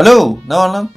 Alo ne var lan?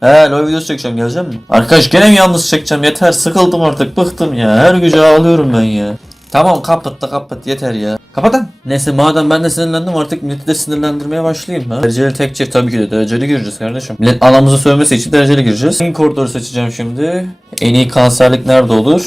He LoL videosu çekeceğim gelecek mi? Arkadaş gene mi yalnız çekeceğim yeter sıkıldım artık bıktım ya her gece ağlıyorum ben ya. Tamam kapat da kapat yeter ya. Kapat lan. Neyse madem ben de sinirlendim artık milleti de sinirlendirmeye başlayayım ha. Dereceli tek çift tabii ki de dereceli gireceğiz kardeşim. Millet anamızı sövmesi için dereceli gireceğiz. En koridoru seçeceğim şimdi. En iyi kanserlik nerede olur?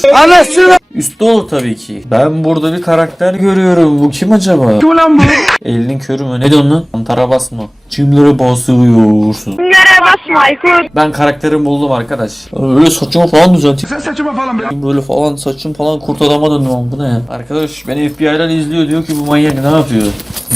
Üstte olur tabii ki. Ben burada bir karakter görüyorum. Bu kim acaba? Kim lan bu? Elinin körü mü? Ne diyorsun lan? Antara basma. Kimlere basıyorsun? basma Aykut. Ben karakterimi buldum arkadaş. Böyle saçımı falan düzelteyim. Sen saçıma falan bırak. Böyle falan saçım falan kurt adama döndüm ama bu ne ya? Arkadaş beni FBI'ler izliyor diyor ki bu manyak ne yapıyor?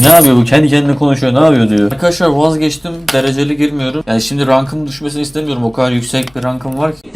Ne yapıyor bu? Kendi kendine konuşuyor ne yapıyor diyor. Arkadaşlar vazgeçtim. Dereceli girmiyorum. Yani şimdi rankım düşmesini istemiyorum. O kadar yüksek bir rankım var ki.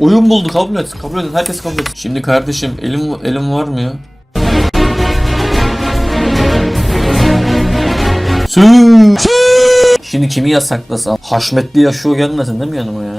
Oyun buldu kabul et. Kabul edin. Herkes kabul et. Şimdi kardeşim elim elim var mı ya? Şimdi kimi yasaklasam? Haşmetli yaşıyor gelmesin değil mi yanıma ya?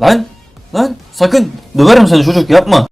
Lan! Lan! Sakın! Döverim seni çocuk yapma!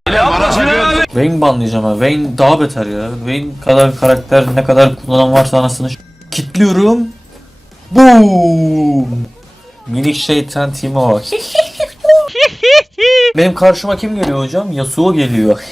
Vayne banlayacağım ha. Vayne daha beter ya. Vayne kadar karakter ne kadar kullanan varsa anasını Kitliyorum. Boom! Minik şeytan Timo. Benim karşıma kim geliyor hocam? Yasuo geliyor.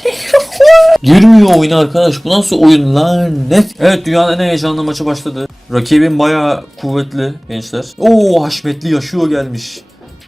Girmiyor oyuna arkadaş. Bu nasıl oyun lan? Net. Evet dünyanın en heyecanlı maçı başladı. Rakibim bayağı kuvvetli gençler. Oo haşmetli yaşıyor gelmiş.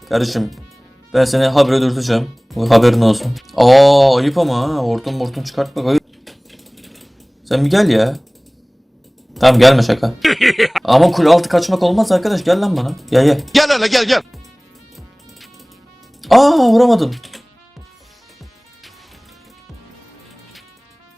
Kardeşim ben seni habere dürteceğim. Bu haberin olsun. Aa ayıp ama ha. Hortum hortum çıkartmak ayıp. Sen bir gel ya. Tamam gelme şaka. ama kul altı kaçmak olmaz arkadaş. Gel lan bana. Gel gel. Gel hele gel gel. Aa vuramadım.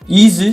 Easy.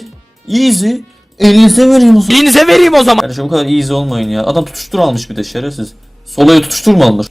Easy. Elinize vereyim o zaman. Elinize vereyim o zaman. Kardeşim bu kadar easy olmayın ya. Adam tutuştur almış bir de şerefsiz. Solaya tutuştur mu alınır?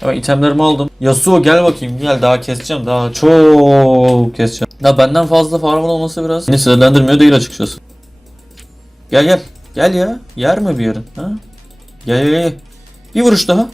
Hemen itemlerimi aldım. Yasuo gel bakayım gel daha keseceğim daha çok keseceğim. Ya benden fazla farmın olması biraz beni sinirlendirmiyor değil açıkçası. Gel gel. Gel ya. Yer mi bir yerin? Ha? Gel gel gel. Bir vuruş daha.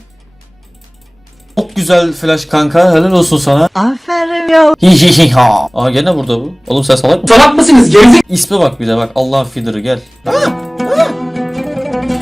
Güzel flash kanka. Helal olsun sana. Aferin ya. Hihihiha. Aa gene burada bu. Oğlum sen salak mısın? Salak mısınız gerizek? İsme bak bir de bak Allah'ın feeder'ı gel.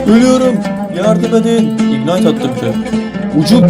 Ölüyorum. Yardım edin. Ignite attım ki. Ucu.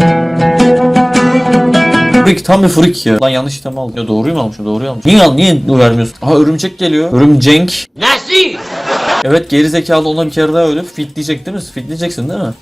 Freak tam bir freak ya. Lan yanlış item aldım. Ya doğruyu mu almışım? Doğruyu almışım. Niye al? Niye vermiyorsun? Aha örümcek geliyor. Örümcenk. Nasıl? Evet geri zekalı ona bir kere daha ölüp fitleyecek değil mi? Fitleyeceksin değil mi?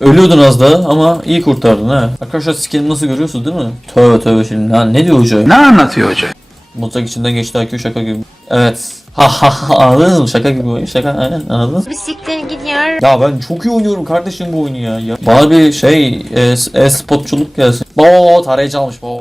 Ölüyordun az daha ama iyi kurtardın ha. Arkadaşlar skin'i nasıl görüyorsunuz değil mi? Tövbe tövbe şimdi. Ha, ne diyor hoca? Ne anlatıyor hoca? Mutfak içinden geçti IQ şaka gibi. Evet. Ha ha ha anladınız mı? Şaka gibi oyun. Şaka aynen anladınız mı? Bir siktir git ya. Ben çok iyi oynuyorum kardeşim bu oyunu ya. ya. Bana bir şey e, e-spotçuluk gelsin. Baba tarayıcı almış. Baba.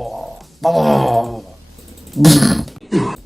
Baba.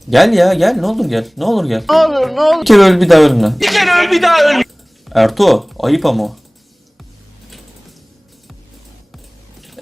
gel ya gel ne olur gel. Ne olur gel. Ne olur ne olur. Bir kere öl bir daha ölme. Bir kere öl bir daha öl. Ertuğ ayıp ama.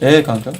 Ee kanka.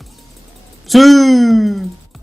Sü.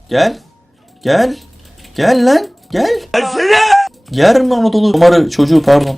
Gel. Gel. Gel lan. Gel. Yer mi Anadolu? Umarı çocuğu pardon.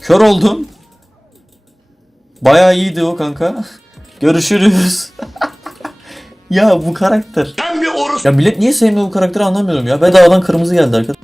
Kör oldum. Bayağı iyiydi o kanka. Görüşürüz. ya bu karakter. Ben bir orus. Ya millet niye sevmiyor bu karakteri anlamıyorum ya. Bedavadan kırmızı geldi arkadaş.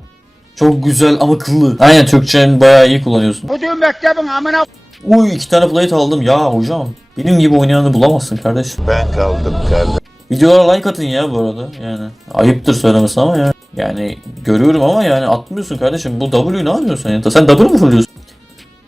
Çok güzel ama kıllı. Aynen Türkçen bayağı iyi kullanıyorsun. Bu düğün mektebin amına. Uy iki tane plate aldım ya hocam. Benim gibi oynayanı bulamazsın kardeş. Ben kaldım kardeşim. Videolara like atın ya bu arada yani. Ayıptır söylemesi ama ya. Yani görüyorum ama yani atmıyorsun kardeşim. Bu W ne yapıyorsun ya? Sen W mu fırlıyorsun?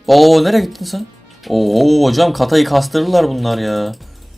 Oo nereye gittin sen? Oo hocam katayı kastırırlar bunlar ya.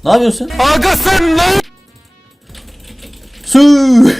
Ne yapıyorsun? Aga sen lan. Sü.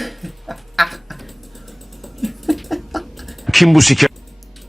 Kim bu siker?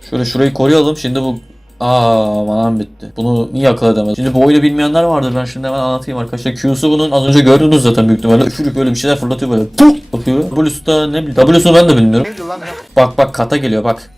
Şöyle şurayı koruyalım. Şimdi bu Aa aman bitti. Bunu niye akıl edemedim? Şimdi bu oyunu bilmeyenler vardır. Ben şimdi hemen anlatayım arkadaşlar. Q'su bunun az önce gördünüz zaten büyük ihtimalle. Üfürük böyle bir şeyler fırlatıyor böyle. Puh! Bakıyor. W'su da ne bileyim. W'sunu ben de bilmiyorum. Bak bak kata geliyor bak.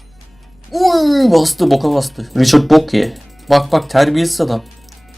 Uy bastı boka bastı. Richard Bokke. Bak bak terbiyesiz adam.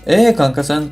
Ee kanka sen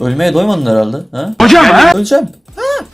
ölmeye doymadın herhalde. Ha? Hocam ha? Öleceğim. Ha?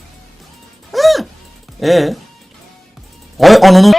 Ha? Ee? Ay ananın.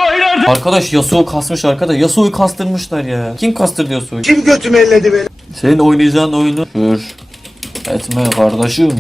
Arkadaş Yasuo kasmış arkadaş. Yasuo'yu kastırmışlar ya. Kim kastırdı Yasuo'yu? Kim götümü elledi beni? Senin oynayacağın oyunu kür etme kardeşim.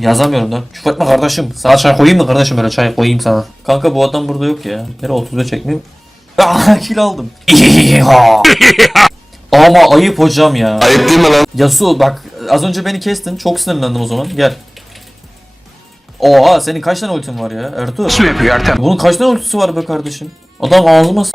Yazamıyorum da. Küfür etme kardeşim. Sana çay koyayım mı kardeşim böyle çay koyayım sana. Kanka bu adam burada yok ya. Nere 35 çekmeyeyim. Ah kill aldım. Ama ayıp hocam ya. Ayıp değil mi lan? Yasuo bak az önce beni kestin. Çok sinirlendim o zaman. Gel. Oha senin kaç tane ultin var ya Ertuğ? Su yapıyor Ertem. Bunun kaç tane ultisi var be kardeşim? Adam ağzıma s-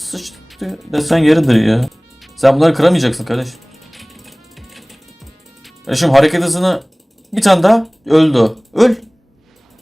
sıçtı desen yeridir ya. Sen bunları kıramayacaksın kardeşim. Kardeşim hareket hızını bir tane daha öldü. Öl.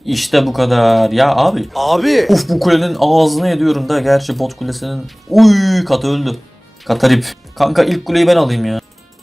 İşte bu kadar. Ya abi. Abi. Uf bu kulenin ağzını ediyorum da gerçi bot kulesinin. Uy kata öldü. Katarip. Kanka ilk kuleyi ben alayım ya.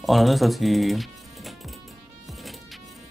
Ananı satayım.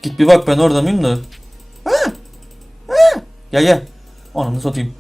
Git bir bak ben orada mıyım da. Gel gel. Ananı satayım.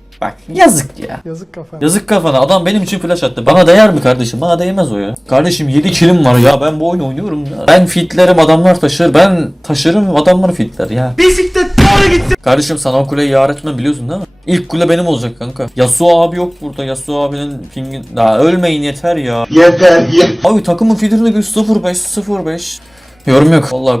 Bak yazık ya. Yazık kafa. Yazık kafana adam benim için flash attı. Bana değer mi kardeşim? Bana değmez o ya. Kardeşim 7 kilim var ya ben bu oyunu oynuyorum ya. Ben fitlerim adamlar taşır. Ben taşırım adamlar fitler ya. Bisiklet doğru gitti. Kardeşim sana o kuleyi yar etmem biliyorsun değil mi? İlk kule benim olacak kanka. Yasuo abi yok burada. Yasuo abinin pingi... Daha ölmeyin yeter ya. Yeter yeter. Abi takımın feeder'ını gör 05 05. Yorum yok. Vallahi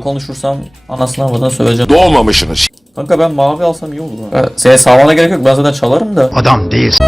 konuşursam anasını havadan söveceğim. Doğmamışsınız. Kanka ben mavi alsam iyi olur. ha. Seni sağlamana gerek yok. Ben zaten çalarım da. Adam değil.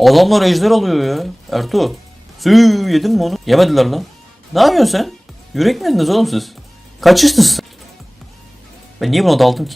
Adamlar ejder alıyor ya. Ertuğ. Sü yedin mi onu? Yemediler lan. Ne yapıyorsun sen? Yürek mi yediniz oğlum siz? Kaçıştınız? Ben niye buna daldım ki?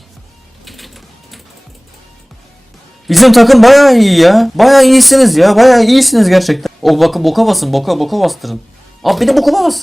Bizim takım bayağı iyi ya. Bayağı iyisiniz ya. Bayağı iyisiniz gerçekten. O bakın boka basın. Boka boka bastırın. Abi bir de boka bas.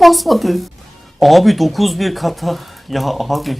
Basmadı. Abi 9-1 kata. Ya abi.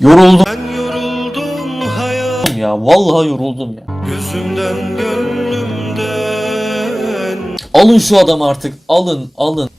Yoruldum. Ben yoruldum hayat. Ya vallahi yoruldum ya. Alın şu adamı artık. Alın, alın.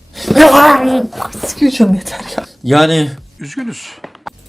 Sıkıyorum yeter ya. Yani Üzgünüz.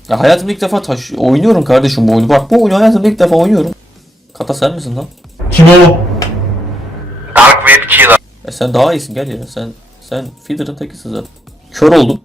ya hayatımda ilk defa taş oynuyorum kardeşim bu oyunu. Bak bu oyunu hayatımda ilk defa oynuyorum. Kata sen misin lan? Kim o? Dark Web Killer. E sen daha iyisin gel ya. Sen sen feeder'ın tekisin zaten. Kör oldum.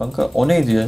Kanka o neydi ya?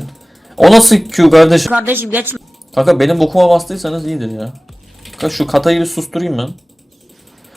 O nasıl Q kardeşim? Kardeşim geç. Kanka benim bokuma bastıysanız iyidir ya. Kanka şu katayı bir susturayım ben.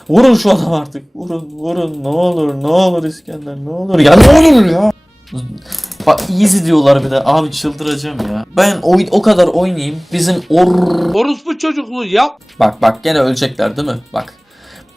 Vurun şu adam artık. Vurun vurun ne olur ne olur İskender ne olur. Ya ne olur ya. Bak easy diyorlar bir de abi çıldıracağım ya. Ben oy o kadar oynayayım. Bizim or... Orospu çocukluğu yap. Bak bak gene ölecekler değil mi? Bak.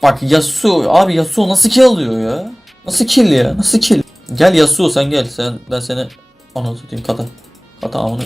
Bak Yasuo abi Yasuo nasıl kill alıyor ya? Nasıl kill ya? Nasıl kill? Gel Yasuo sen gel. Sen ben seni ana satayım kata. Kata amına.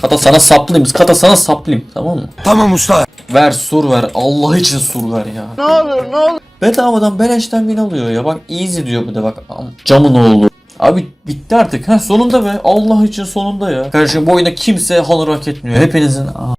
Kata sana saplayayım. Kata sana saplayayım tamam mı? Tamam usta. Ver sur ver. Allah için sur ver ya. Ne olur ne olur. Bedavadan beleşten bin alıyor ya. Bak easy diyor bir de bak. Am- Camın oğlu. Abi bitti artık. Ha sonunda be. Allah için sonunda ya. Kardeşim bu oyunda kimse honor hak etmiyor. Hepinizin... Aa.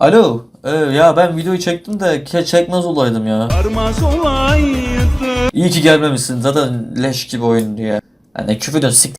Alo. Ee, ya ben videoyu çektim de ke- çekmez olaydım ya. İyi ki gelmemişsin. Zaten leş gibi oyundu ya. Yani küfür de sik